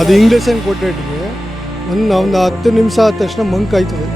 ಅದು ಇಂಗ್ಲೀಷನ್ ಕೊಟ್ಟಿಟ್ಟಿಗೆ ಒಂದು ಒಂದು ಹತ್ತು ನಿಮಿಷ ಆದ ತಕ್ಷಣ ಮಂಕ್ ಆಯ್ತದೆ.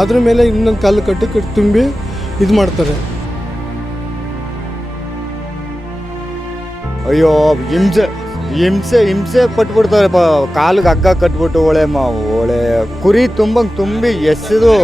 ಅದ್ರ ಮೇಲೆ ಇನ್ನೊಂದು ಕಲ್ಲು ಕಟ್ಟಿ ಕಟ್ಟಿ ತುಂಬಿ ಇದು ಮಾಡ್ತಾರೆ. ಅಯ್ಯೋ, ಹಿಂಸೆ ಹಿಂಸೆ ಹಿಂಸೆ ಪಟ್ಬಿಡ್ತಾರೆ ಪ. ಕಾಲಿಗೆ ಹಗ್ಗ ಕಟ್ಬಿಟ್ಟು ಒಳೆ ಮಾ, ಒಳೆ ಕುರಿ ತುಂಬಂಗೆ ತುಂಬಿ ಎಸೆದು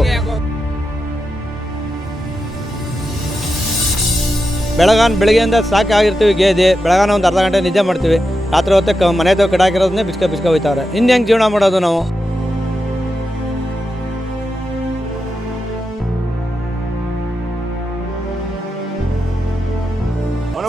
ಬೆಳಗಾನ್ ಬೆಳಗ್ಗೆಯಿಂದ ಸಾಕಾಗಿರ್ತೀವಿ ಗೇದಿ. ಬೆಳಗಾನ ಒಂದು ಅರ್ಧ ಗಂಟೆ ನಿದ್ದೆ ಮಾಡ್ತೀವಿ. ರಾತ್ರಿ ಹೊತ್ತೆ ಕ ಮನೆ ಹತ್ರ ಕಡಾಕಿರೋದನ್ನೇ ಬಿಸ್ಕ ಬಿಸ್ಕ ಹೋಯ್ತಾವ್ರೆ. ಇನ್ನು ಹೆಂಗೆ ಜೀವನ ಮಾಡೋದು ನಾವು?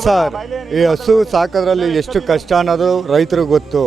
ಸರ್, ಈ ಹಸು ಸಾಕೋದ್ರಲ್ಲಿ ಎಷ್ಟು ಕಷ್ಟ ಅನ್ನೋದು ರೈತರಿಗೆ ಗೊತ್ತು.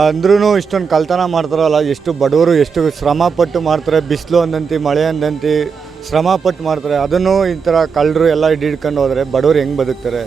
ಅಂದ್ರೂ ಇಷ್ಟೊಂದು ಕಳ್ತನ ಮಾಡ್ತಾರಲ್ಲ, ಎಷ್ಟು ಬಡವರು ಎಷ್ಟು ಶ್ರಮ ಪಟ್ಟು ಮಾಡ್ತಾರೆ, ಬಿಸಿಲು ಅಂದಂತಿ, ಮಳೆ ಅಂದಂತಿ ಶ್ರಮ ಪಟ್ಟು ಮಾಡ್ತಾರೆ. ಅದನ್ನು ಈ ಥರ ಕಳ್ಳರು ಎಲ್ಲ ಹಿಡಿಡ್ಕೊಂಡು ಹೋದರೆ ಬಡವರು ಹೆಂಗೆ ಬದುಕ್ತಾರೆ?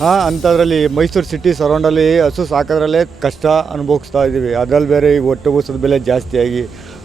ಹಾಂ ಅಂಥದ್ರಲ್ಲಿ ಮೈಸೂರು ಸಿಟಿ ಸರೌಂಡಲ್ಲಿ ಹಸು ಸಾಕೋದ್ರಲ್ಲೇ ಕಷ್ಟ ಅನುಭವಿಸ್ತಾ ಇದ್ದೀವಿ ಅದ್ರಲ್ಲಿ ಬೇರೆ ಈಗ ಒಟ್ಟು ಬೂಸದ ಬೆಲೆ ಜಾಸ್ತಿಯಾಗಿ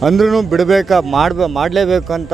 ಅಂದ್ರೂ ಬಿಡಬೇಕಾ, ಮಾಡ್ಬೇ, ಮಾಡಲೇಬೇಕು ಅಂತ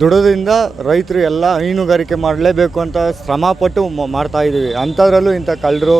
ದುಡೋದ್ರಿಂದ ರೈತರು ಎಲ್ಲ ಹೈನುಗಾರಿಕೆ ಮಾಡಲೇಬೇಕು ಅಂತ ಶ್ರಮಪಟ್ಟು ಮಾಡ್ತಾಯಿದ್ದೀವಿ ಅಂಥದ್ರಲ್ಲೂ ಇಂಥ ಕಳ್ಳರು,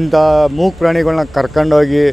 ಇಂಥ ಮೂಕ್ ಪ್ರಾಣಿಗಳನ್ನ ಕರ್ಕೊಂಡೋಗಿ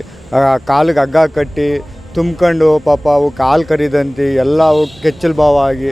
ಕಾಲಿಗೆ ಹಗ್ಗ ಕಟ್ಟಿ, ತುಂಬ್ಕೊಂಡು ಪಾಪ ಅವು ಕಾಲು ಕರಿದಂತೆ ಎಲ್ಲ ಅವು ಕೆಚ್ಚಲು ಭಾವ ಆಗಿ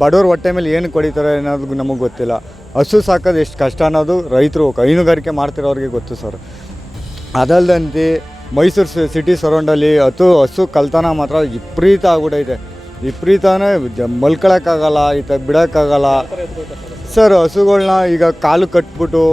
ಬಡವ್ರ ಹೊಟ್ಟೆ ಮೇಲೆ ಏನು ಕೊಡಿತಾರೆ ಅನ್ನೋದು ನಮಗೆ ಗೊತ್ತಿಲ್ಲ. ಹಸು ಸಾಕೋದು ಎಷ್ಟು ಕಷ್ಟ ಅನ್ನೋದು ರೈತರು ಹೈನುಗಾರಿಕೆ ಮಾಡ್ತಿರೋರಿಗೆ ಗೊತ್ತು ಸರ್. ಅದಲ್ದಂತೆ ಮೈಸೂರು ಸಿಟಿ ಸರೌಂಡಲ್ಲಿ ಹತ್ತು ಹಸು ಕಲ್ತನ ಮಾತ್ರ ವಿಪರೀತ ಆಗ್ಬಿಟ್ಟೈತೆ ವಿಪರೀತನೇ ಮಲ್ಕೊಳಕ್ಕಾಗಲ್ಲ, ಈ ಥರ ಬಿಡೋಕ್ಕಾಗಲ್ಲ. ಸರ್ ಹಸುಗಳನ್ನ ಈಗ ಕಾಲು ಕಟ್ಬಿಟ್ಟು,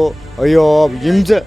ಅಯ್ಯೋ, ಹಿಂಸೆ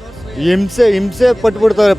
ಹಿಂಸೆ ಹಿಂಸೆ ಪಟ್ಬಿಡ್ತಾರೆ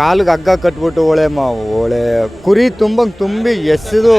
ಕಾಲಿಗೆ ಹಗ್ಗ ಕಟ್ಬಿಟ್ಟು ಒಳೆ ಮಾ, ಒಳೆ ಕುರಿ ತುಂಬಂಗೆ ತುಂಬಿ ಎಸೆದು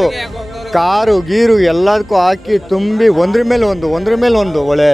ಕಾರು, ಗೀರು ಎಲ್ಲದಕ್ಕೂ ಹಾಕಿ ತುಂಬಿ ಒಂದ್ರ ಮೇಲೆ ಒಂದು, ಒಂದ್ರ ಮೇಲೆ ಒಂದು ಒಳ್ಳೆ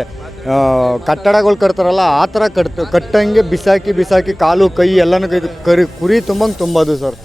ಕಟ್ಟಡಗಳು ಕಟ್ತಾರಲ್ಲ, ಆ ಥರ ಕಟ್ತು, ಕಟ್ಟಂಗೆ ಬಿಸಾಕಿ ಬಿಸಾಕಿ ಕಾಲು, ಕೈ ಎಲ್ಲನೂ ಕೈ, ಕರಿ, ಕುರಿ ತುಂಬಂಗೆ ತುಂಬೋದು ಸರ್.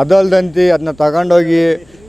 ಅದಲ್ದಂತೆ ಅದನ್ನ ತಗೊಂಡೋಗಿ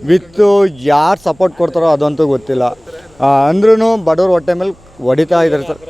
ವಿತ್ತು ಯಾರು ಸಪೋರ್ಟ್ ಕೊಡ್ತಾರೋ ಅದಂತೂ ಗೊತ್ತಿಲ್ಲ. ಅಂದ್ರೂ ಬಡವ್ರ ಹೊಟ್ಟೆ ಮೇಲೆ ಹೊಡಿತಾ ಇದ್ದಾರೆ ಸರ್.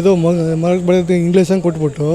ಇದು ಮರಕ್ಕೆ ಬೆಳೆದ ಇಂಗ್ಲೀಷನ್ ಕೊಟ್ಬಿಟ್ಟು,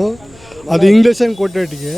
ಅದು ಇಂಗ್ಲೀಷನ್ ಕೊಟ್ಟಿಗೆ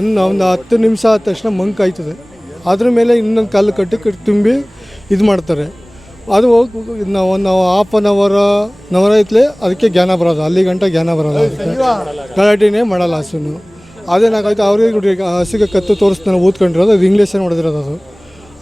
ಒಂದು ಒಂದು ಹತ್ತು ನಿಮಿಷ ಆದ ತಕ್ಷಣ ಮಂಕ್ ಆಯ್ತದೆ. ಅದ್ರ ಮೇಲೆ ಇನ್ನೊಂದು ಕಲ್ಲು ಕಟ್ಟಿ ಕಟ್ಟಿ ತುಂಬಿ ಇದು ಮಾಡ್ತಾರೆ. ಅದು ಹೋಗಿ ನಾವು ನಾವು ಹಾಫ್ ಅನ್ ಅವರ್ ನವರ್ ಐತ್ಲೆ ಅದಕ್ಕೆ ಜ್ಞಾನ ಬರೋದು. ಅಲ್ಲಿ ಗಂಟೆ ಜ್ಞಾನ ಬರೋದು ಅದಕ್ಕೆ. ಗಲಾಟೆನೇ ಮಾಡಲ್ಲ ಹಸುನು. ಅದೇನಾಗೈತೆ ಅವ್ರಿಗೆ ಹಸಿಗೆ ಕತ್ತು ತೋರಿಸ್ತಾನೆ ಊದ್ಕೊಂಡಿರೋದು ಅದು ಇಂಗ್ಲೀಷನ್ನು ಹೊಡೆದಿರೋದು ಅದು.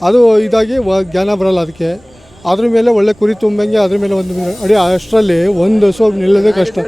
ಅದು ಇದಾಗಿ ವ- ಜ್ಞಾನ ಬರಲ್ಲ ಅದಕ್ಕೆ. ಅದ್ರ ಮೇಲೆ ಒಳ್ಳೆ ಕುರಿ ತುಂಬಂಗೆ ಅದ್ರ ಮೇಲೆ ಒಂದು ಅಡಿ ಅಷ್ಟರಲ್ಲಿ ಒಂದು ಹಸು ನಿಲ್ಲೋದೇ ಕಷ್ಟ.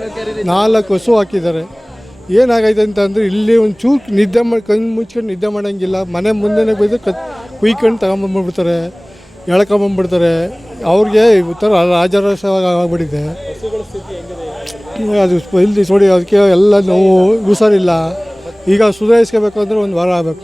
ನಾಲ್ಕು ಹಸು ಹಾಕಿದ್ದಾರೆ. ಏನಾಗೈತೆ ಅಂತ ಅಂದರೆ ಇಲ್ಲಿ ಒಂದು ಚೂರು ನಿದ್ದೆ ಮಾಡಿ ಕಣ್ಣು ಮುಚ್ಕೊಂಡು ನಿದ್ದೆ ಮಾಡೋಂಗಿಲ್ಲ. ಮನೆ ಮುಂದೆನೇ ಬೈದು ಕತ್ ಕುಯ್ಕೊಂಡು ತಗೊಂಬಂದ್ಬಿಡ್ತಾರೆ ಎಳ್ಕೊಂಬಂದ್ಬಿಡ್ತಾರೆ ಅವ್ರಿಗೆ ಈ ಥರ ರಾಜರಾಶ ಆಗ್ಬಿಟ್ಟಿದೆ. ಅದು ಇಲ್ಲಿ ನೋಡಿ ಅದಕ್ಕೆ ಎಲ್ಲ ನೋವು, ಹುಷಾರಿಲ್ಲ. ಈಗ ಸುಧಾರಿಸ್ಕೋಬೇಕು ಅಂದರೆ ಒಂದು ವಾರ ಆಗಬೇಕು.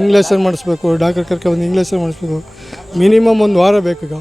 ಇಂಗ್ಲೇಷನ್ ಮಾಡಿಸ್ಬೇಕು ಡಾಕ್ಟರ್ ಕರ್ಕೊಂಡು ಇಂಗ್ಲೇಷನ್ ಮಾಡಿಸ್ಬೇಕು. ಮಿನಿಮಮ್ ಒಂದು ವಾರ ಬೇಕು ಈಗ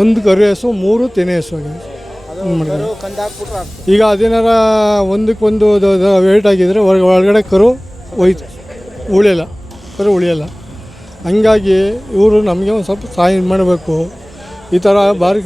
ಒಂದು ಕರಿ ಹಸು ಮೂರು ತೆನೆ ಹಸು ಆಗಿದೆ ಮಾಡಿದ್ದಾರೆ. ಈಗ ಅದೇನಾರ ಒಂದಕ್ಕೊಂದು ವೇಟ್ ಆಗಿದ್ರೆ ಒಳಗಡೆ ಕರು ಹೋಯ್ತು. ಉಳಿಯಲ್ಲ. ಕರು ಉಳಿಯಲ್ಲ. ಹಂಗಾಗಿ ಇವರು ನಮಗೆ ಒಂದು ಸ್ವಲ್ಪ ಸಹಾಯ ಮಾಡಬೇಕು. ಈ ಥರ ಬಾರಿ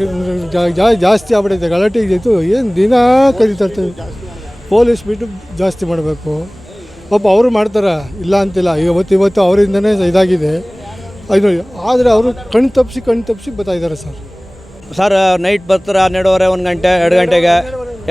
ಜಾಸ್ತಿ ಆಗ್ಬಿಟ್ಟೈತೆ ಗಲಾಟೆ ಇದ್ದಿತ್ತು ಏನು ದಿನ ಕರೀತಾ ಇರ್ತೀವಿ? ಪೊಲೀಸ್ ಬಿಟ್ಟು ಜಾಸ್ತಿ ಮಾಡಬೇಕು. ಪಾಪ ಅವರು ಮಾಡ್ತಾರೆ. ಇಲ್ಲ ಅಂತಿಲ್ಲ. ಇವತ್ತು ಇವತ್ತು ಅವರಿಂದನೇ ಇದಾಗಿದೆ. ಅದು ಆದರೆ ಅವರು ಕಣ್ಣು ತಪ್ಪಿಸಿ ಕಣ್ಣು ತಪ್ಪಿಸಿ ಬರ್ತಾ ಇದ್ದಾರೆ ಸರ್. ಸರ್ ನೈಟ್ ಬರ್ತಾರೆ ಹನ್ನೆರಡುವರೆ ಒಂದು ಗಂಟೆ ಎರಡು ಗಂಟೆಗೆ.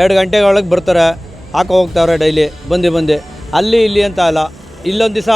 ಎರಡು ಗಂಟೆಗೆ ಒಳಗೆ ಬರ್ತಾರೆ. ಹಾಕೋ ಹೋಗ್ತಾವ್ರೆ ಡೈಲಿ ಬಂದು ಬಂದು ಅಲ್ಲಿ ಇಲ್ಲಿ ಅಂತ ಅಲ್ಲ. ಇಲ್ಲೊಂದು ದಿವಸ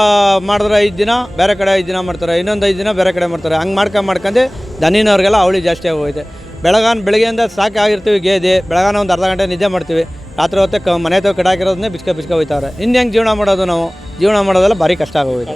ಮಾಡಿದ್ರೆ ಐದು ದಿನ ಬೇರೆ ಕಡೆ ಐದು ದಿನ ಮಾಡ್ತಾರೆ. ಇನ್ನೊಂದು ಐದು ದಿನ ಬೇರೆ ಕಡೆ ಮಾಡ್ತಾರೆ. ಹಂಗೆ ಮಾಡ್ಕೊಂಡು ಮಾಡ್ಕೊಂಡು ದನಿನವ್ರಿಗೆಲ್ಲ ಅವಳಿ ಜಾಸ್ತಿ ಆಗೋಯ್ತೆ. ಬೆಳಗಾನ ಬೆಳಗ್ಗೆಯಿಂದ ಸಾಕಿ ಆಗಿರ್ತೀವಿ ಗೇದಿ. ಬೆಳಗಾನ ಒಂದು ಅರ್ಧ ಗಂಟೆ ನಿದ್ದೆ ಮಾಡ್ತೀವಿ. ರಾತ್ರಿ ಹೊತ್ತೆ ಕ ಮನೆ ಹತ್ರ ಕಡಾಕಿರೋದನ್ನೇ ಬಿಸ್ಕ ಬಿಸ್ಕ ಹೋಯ್ತಾರೆ ಇನ್ನು ಹೆಂಗೆ ಜೀವನ ಮಾಡೋದು ನಾವು? ಜೀವನ ಮಾಡೋದೆಲ್ಲ ಭಾರಿ ಕಷ್ಟ ಆಗೋಯ್ತು.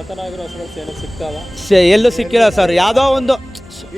ಎಲ್ಲೂ ಸಿಕ್ಕಿಲ್ಲ ಸರ್. ಯಾವುದೋ ಒಂದು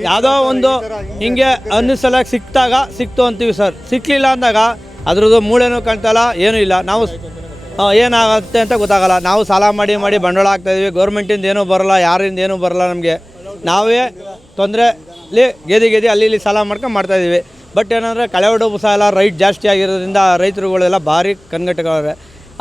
ಯಾವುದೋ ಒಂದು ಹಿಂಗೆ ಅನ್ನಿಸಲ ಸಿಕ್ತಾಗ ಸಿಕ್ತು ಅಂತೀವಿ ಸರ್. ಸಿಕ್ಕಲಿಲ್ಲ ಅಂದಾಗ ಅದ್ರದ್ದು ಮೂಳೆನೂ ಕಾಣ್ತಲ್ಲ, ಏನೂ ಇಲ್ಲ. ನಾವು ಏನಾಗುತ್ತೆ ಅಂತ ಗೊತ್ತಾಗಲ್ಲ. ನಾವು ಸಾಲ ಮಾಡಿ ಮಾಡಿ ಬಂಡವಾಳ ಹಾಕ್ತಾಯಿದ್ವಿ ಗೌರ್ಮೆಂಟಿಂದ ಏನೂ ಬರಲ್ಲ, ಯಾರಿಂದ ಏನೂ ಬರಲ್ಲ ನಮಗೆ. ನಾವೇ ತೊಂದರೆಲಿ ಗೆದಿ ಗೆದಿ ಅಲ್ಲಿ ಇಲ್ಲಿ ಸಾಲ ಮಾಡ್ಕೊಂಡು ಮಾಡ್ತಾಯಿದ್ದೀವಿ ಬಟ್ ಏನಂದರೆ ಕಳೆವಡು ಸಾಲ ರೈಟ್ ಜಾಸ್ತಿ ಆಗಿರೋದ್ರಿಂದ ರೈತರುಗಳೆಲ್ಲ ಭಾರಿ ಕನ್ಗಟ್ಟಗಳವೆ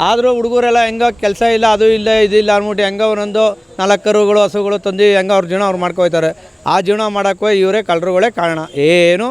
ಆದರೂ ಹುಡುಗರೆಲ್ಲ ಹೆಂಗೋ ಕೆಲಸ ಇಲ್ಲ, ಅದು ಇಲ್ಲ ಇದಿಲ್ಲ ಅಂದ್ಬಿಟ್ಟು ಹೆಂಗೋ ಒಂದೊಂದು ನಾಲ್ಕು ಕರುಗಳು, ಹಸುಗಳು ತಂದು ಹೆಂಗೋ ಅವ್ರ ಜೀವನ ಅವ್ರು ಮಾಡ್ಕೋತಾರೆ ಆ ಜೀವನ ಮಾಡೋಕ್ಕೆ ಇವರೇ ಕಳ್ಳರುಗಳೇ ಕಾರಣ. ಏನೂ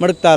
ಮಡಗ್ತಾ